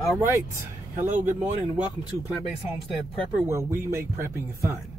All right. Hello, good morning, and welcome to Plant Based Homestead Prepper, where we make prepping fun.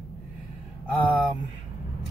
Um,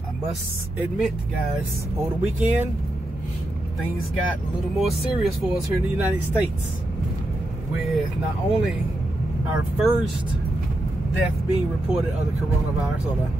I must admit, guys, over the weekend, things got a little more serious for us here in the United States with not only our first death being reported of the coronavirus or the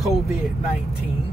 COVID-19,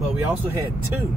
but we also had two,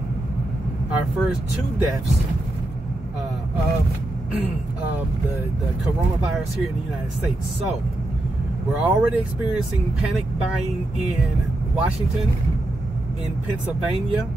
our first two deaths uh, of, of the, the coronavirus here in the United States. So we're already experiencing panic buying in Washington, in Pennsylvania.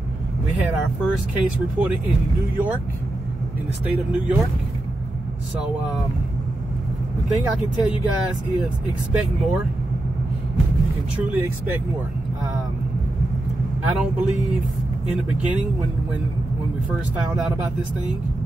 We had our first case reported in New York, in the state of New York. So um, the thing I can tell you guys is expect more. You can truly expect more. Um, I don't believe in the beginning when when when we first found out about this thing.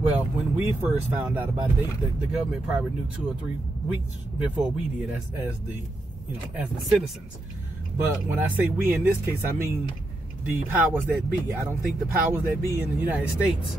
Well, when we first found out about it, they, the, the government probably knew two or three weeks before we did, as as the you know as the citizens. But when I say we in this case, I mean the powers that be. I don't think the powers that be in the United States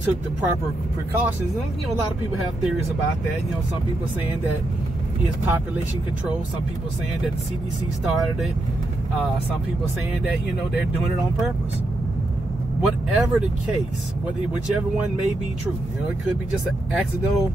took the proper precautions. And, you know, a lot of people have theories about that. You know, some people saying that it's population control. Some people saying that the CDC started it. Uh, some people saying that you know they're doing it on purpose. Whatever the case, whichever one may be true, you know, it could be just an accidental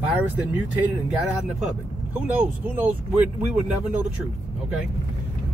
virus that mutated and got out in the public. Who knows? Who knows? We're, we would never know the truth. Okay,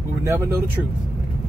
we would never know the truth,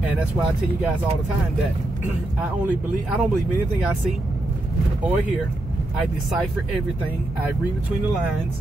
and that's why I tell you guys all the time that I only believe I don't believe anything I see or hear. I decipher everything. I read between the lines,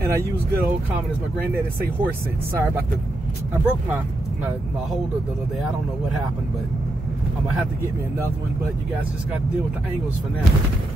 and I use good old common as my granddaddy say horse sense. Sorry about the. I broke my my, my holder the other day. I don't know what happened, but I'm gonna have to get me another one. But you guys just got to deal with the angles for now.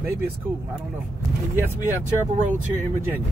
Maybe it's cool. I don't know. And yes, we have terrible roads here in Virginia.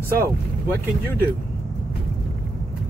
So what can you do?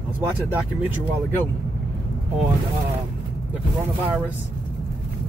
I was watching a documentary a while ago on um, the coronavirus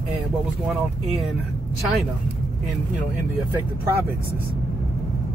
and what was going on in China, in you know, in the affected provinces,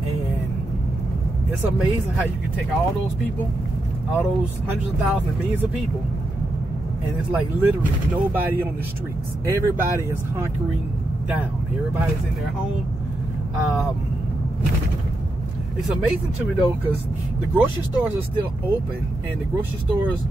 and it's amazing how you can take all those people, all those hundreds of thousands, millions of people, and it's like literally nobody on the streets. Everybody is hunkering down. Everybody's in their home. Um, it's amazing to me though because the grocery stores are still open, and the grocery stores,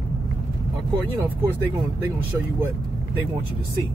of course, you know, of course, they're gonna they're gonna show you what they want you to see.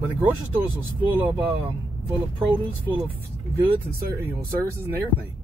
But the grocery stores was full of um, full of produce, full of goods and you know services and everything.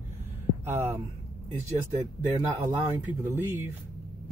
Um, it's just that they're not allowing people to leave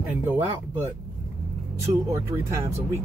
and go out, but two or three times a week.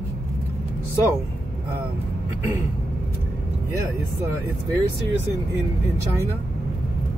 So, um, yeah, it's uh, it's very serious in in, in China,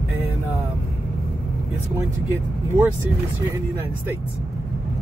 and um, it's going to get more serious here in the United States,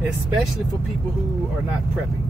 especially for people who are not prepping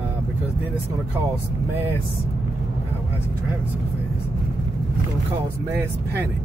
uh, because then it's going to cause mass. God, why is he driving so fast? It's going to cause mass panic.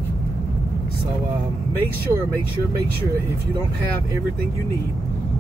So um, make sure, make sure, make sure if you don't have everything you need,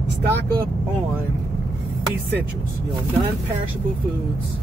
stock up on essentials. You know, non-perishable foods,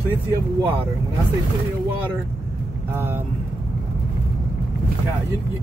plenty of water. When I say plenty of water, um, God, you, you,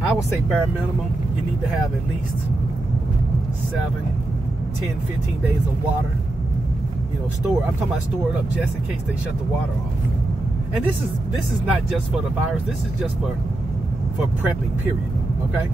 I would say bare minimum. You need to have at least seven 10, 15 days of water. You know, store. I'm talking about store it up just in case they shut the water off. And this is this is not just for the virus. This is just for for prepping. Period. Okay.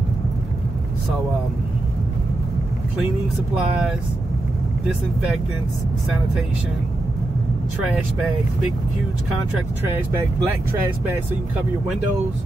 So um, cleaning supplies, disinfectants, sanitation, trash bags, big huge contractor trash bag, black trash bags so you can cover your windows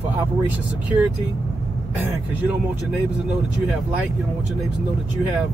for operation security because you don't want your neighbors to know that you have light. You don't want your neighbors to know that you have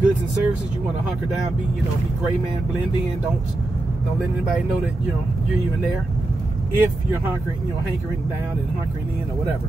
goods and services, you want to hunker down, be you know, be gray man, blend in. Don't don't let anybody know that you know you're even there. If you're hunkering, you know, hankering down and hunkering in or whatever.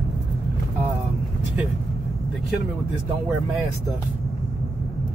Um, they're killing me with this don't wear mask stuff.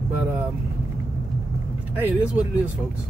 But um, hey, it is what it is, folks.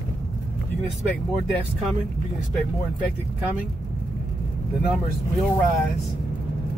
You can expect more deaths coming. You can expect more infected coming. The numbers will rise.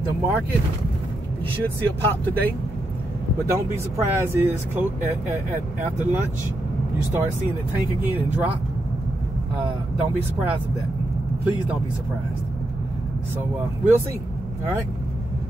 The market, you should see a pop today. But don't be surprised is close at, at, at, after lunch you start seeing it tank again and drop. Uh, don't be surprised at that. Please don't be surprised. So uh, we'll see. All right.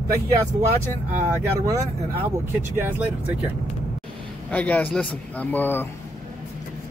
Thank you guys for watching. Uh, I got to run, and I will catch you guys later. Take care. All right, guys. Listen, I'm uh,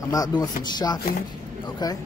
I'm out doing some shopping. Okay.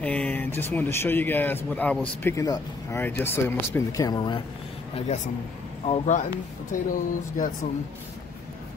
and just wanted to show you guys what I was picking up. All right, just so I'm gonna spin the camera around. I got some au gratin potatoes, got some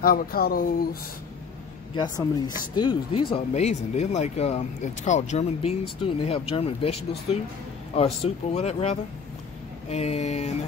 avocados, got some of these stews. These are amazing. They're like um, it's called German bean stew, and they have German vegetable stew or soup or whatever rather. And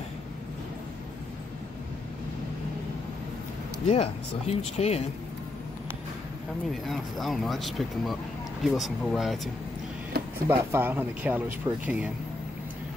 yeah, it's a huge can. How many ounces? I don't know. I just picked them up. Give us some variety. It's about 500 calories per can.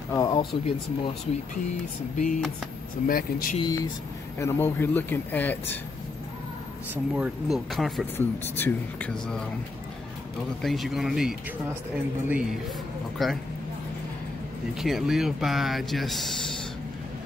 Uh, also getting some more sweet peas, some beans, some mac and cheese, and I'm over here looking at some more little comfort foods too, because um, those are things you're gonna need. Trust and believe. Okay. You can't live by just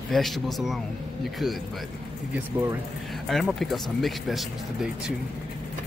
vegetables alone. You could, but it gets boring. All right, I'm gonna pick up some mixed vegetables today too,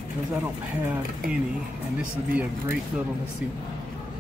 because I don't have any, and this would be a great little. Let's see,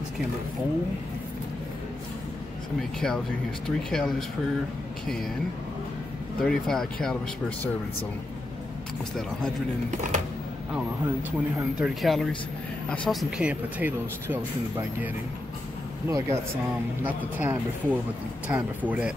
this can look full. So many calories in here. It's three calories per can, 35 calories per serving. So what's that? 100 and I don't know, 120, 130 calories. I saw some canned potatoes too. I was thinking about getting. I know I got some, not the time before, but the time before that.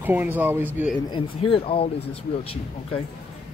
Corn is always good, and, and here at Aldi's it's real cheap. Okay,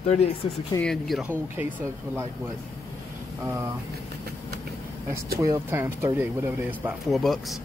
38 cents a can. You get a whole case of it for like what? Uh, that's 12 times 38, whatever it is, about four bucks.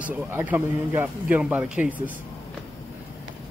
So I come in here and got get them by the cases.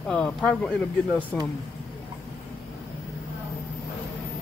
Uh, probably gonna end up getting us some.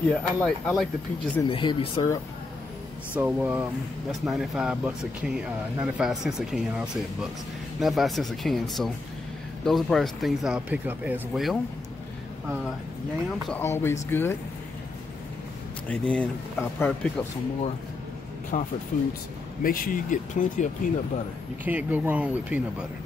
Yeah, I like I like the peaches in the heavy syrup. So um, that's 95 bucks a can, uh, 95 cents a can. I'll say it bucks, 95 cents a can. So those are probably things I'll pick up as well. Uh, yams are always good. And then I'll probably pick up some more comfort foods. Make sure you get plenty of peanut butter. You can't go wrong with peanut butter.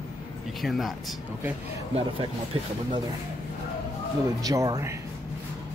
You cannot, okay? Matter of fact, I'm gonna pick up another little jar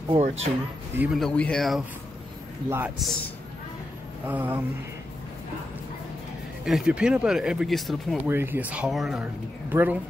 or two, even though we have lots. Um, and if your peanut butter ever gets to the point where it gets hard or brittle,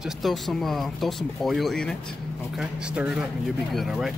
just throw some uh, throw some oil in it, okay? Stir it up and you'll be good, all right?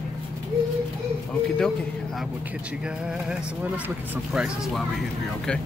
Okie dokie. I will catch you guys. Well, let's look at some prices while we're in here, okay?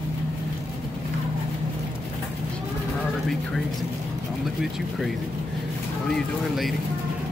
Oh, to be crazy. I'm looking at you crazy. What are you doing, lady?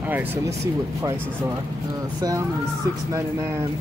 All right, so let's see what prices are. Uh, salmon is $6.99.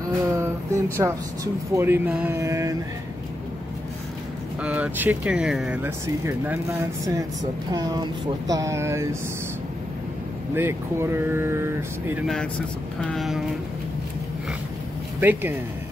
Uh, thin chops $2.49. Uh, chicken, let's see here, 99 cents a pound for thighs. Leg quarters, 89 cents a pound. Bacon,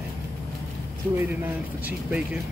2.89 for cheap bacon.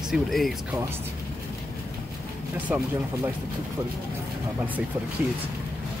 See what eggs cost. That's something Jennifer likes to cook for the, I'm about to say for the kids,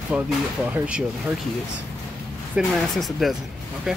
for the for her children, her kids. 59 cents a dozen. Okay.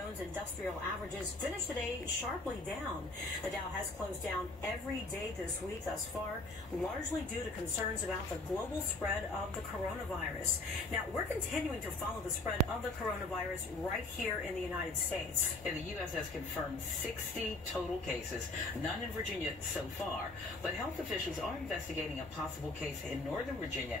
Industrial Averages finished today sharply down. The Dow has closed down every day this week thus far, largely due to concerns about the global spread of the coronavirus. Now, we're continuing to follow the spread of the coronavirus right here in the United States. And the U.S. has confirmed 60 total cases, none in Virginia so far. But health officials are investigating a possible case in Northern Virginia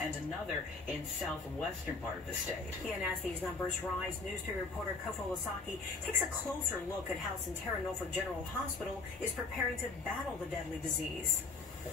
and another in southwestern part of the state. Yeah, and as these numbers rise, News newspaper reporter Kofo Lasaki takes a closer look at how Sentara Norfolk General Hospital is preparing to battle the deadly disease.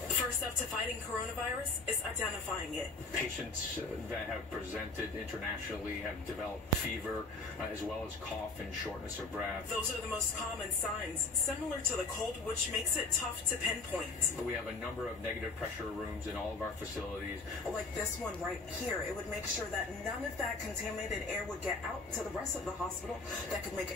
The first step to fighting coronavirus is identifying it. Patients uh, that have presented internationally have developed fever uh, as well as cough and shortness of breath. Those are the most common signs, similar to the cold, which makes it tough to pinpoint. We have a number of negative pressure rooms in all of our facilities. Like this one right here, it would make sure that none of that contaminated air would get out to the rest of the hospital that could make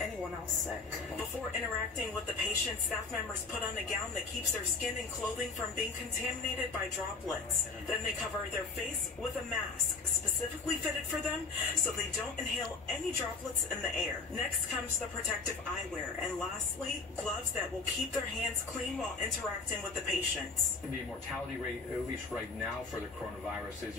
anyone else sick. Before interacting with the patient, staff members put on a gown that keeps their skin and clothing from being contaminated by droplets. Then they cover their face with a mask specifically fitted for them so they don't inhale any droplets in the air. Next comes the protective eyewear, and lastly, gloves that will keep their hands clean while interacting with the patients. The mortality rate, at least right now for the coronavirus, is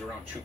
around 2%.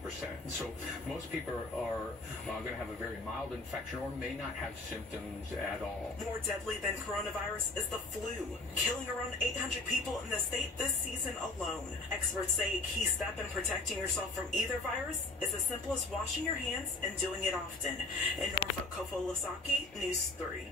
So most people are uh, going to have a very mild infection or may not have symptoms at all. More deadly than coronavirus is the flu, killing around 800 people in the state this season alone. Experts say a key step in protecting yourself from either virus is as simple as washing your hands and doing it often. In Norfolk, Kofo Lasaki, News 3.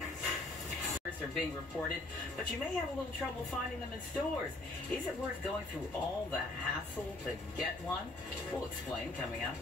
virus are being reported, but you may have a little trouble finding them in stores. Is it worth going through all the hassle to get one? We'll explain coming up.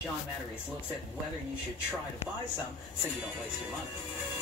John Matarese looks at whether you should try to buy some so you don't waste your money.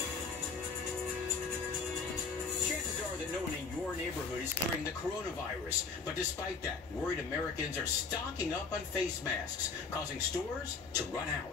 That no one in your neighborhood is carrying the coronavirus. But despite that, worried Americans are stocking up on face masks, causing stores to run out.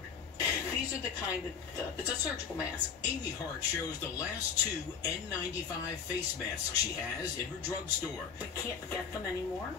These are the kind that, uh, it's a surgical mask. Amy Hart shows the last two N95 face masks she has in her drugstore. We can't get them anymore.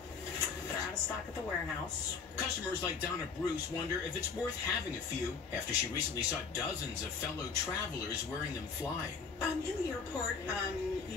They're out of stock at the warehouse. Customers like Donna Bruce wonder if it's worth having a few after she recently saw dozens of fellow travelers wearing them flying. Um, in the airport, um,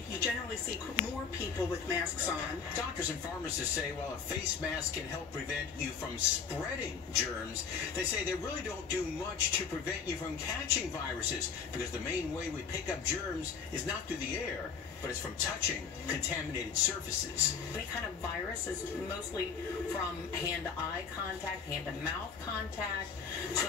you, generally see more people with masks on. Doctors and pharmacists say while a face mask can help prevent you from spreading germs, they say they really don't do much to prevent you from catching viruses because the main way we pick up germs is not through the air, but it's from touching contaminated surfaces. Any kind of virus is mostly from hand to eye contact, hand to mouth contact. So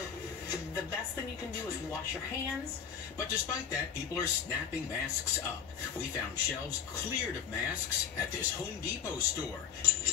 the best thing you can do is wash your hands. But despite that, people are snapping masks up. We found shelves cleared of masks at this Home Depot store.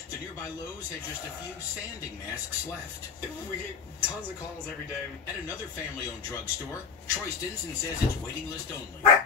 The nearby Lowe's had just a few sanding masks left. We get tons of calls every day. At another family-owned drugstore, Troy Stinson says it's waiting list only.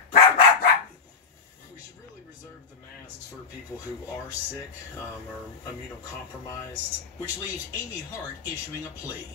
We should really reserve the masks for people who are sick um, or immunocompromised. Which leaves Amy Hart issuing a plea.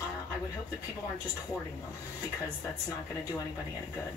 Uh, I would hope that people aren't just hoarding them because that's not going to do anybody any good.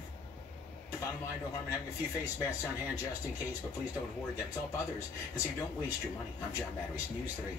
Bottom line, no harm in having a few face masks on hand just in case, but please don't hoard them. To help others and so you don't waste your money. I'm John Matarese, News 3.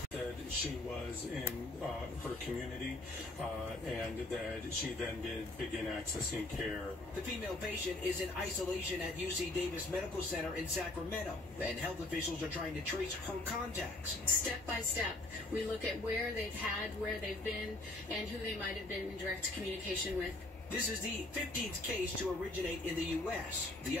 That she was in uh, her community uh, and that she then did begin accessing care. The female patient is in isolation at UC Davis Medical Center in Sacramento, and health officials are trying to trace her contacts. Step by step, we look at where they've had, where they've been, and who they might have been in direct communication with. This is the 15th case to originate in the U.S. The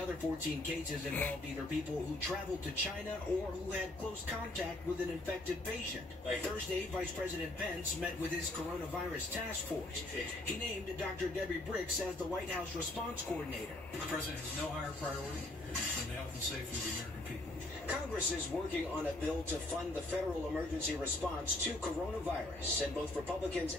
other 14 cases involved either people who traveled to China or who had close contact with an infected patient. Thursday, Vice President Pence met with his coronavirus task force. He named Dr. Debbie Birx as the White House response coordinator. The president has no higher priority than the health and safety of the American people. Congress is working on a bill to fund the federal emergency response to coronavirus, and both Republicans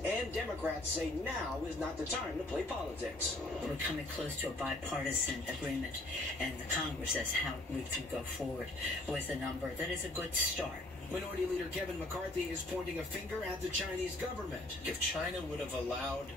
and Democrats say now is not the time to play politics. We're coming close to a bipartisan agreement, and the Congress says how we can go forward with a number that is a good start. Minority Leader Kevin McCarthy is pointing a finger at the Chinese government. If China would have allowed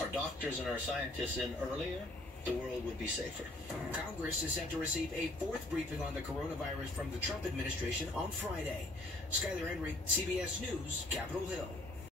our doctors and our scientists in earlier, the world would be safer. Congress is set to receive a fourth briefing on the coronavirus from the Trump administration on Friday. Skyler Henry, CBS News, Capitol Hill.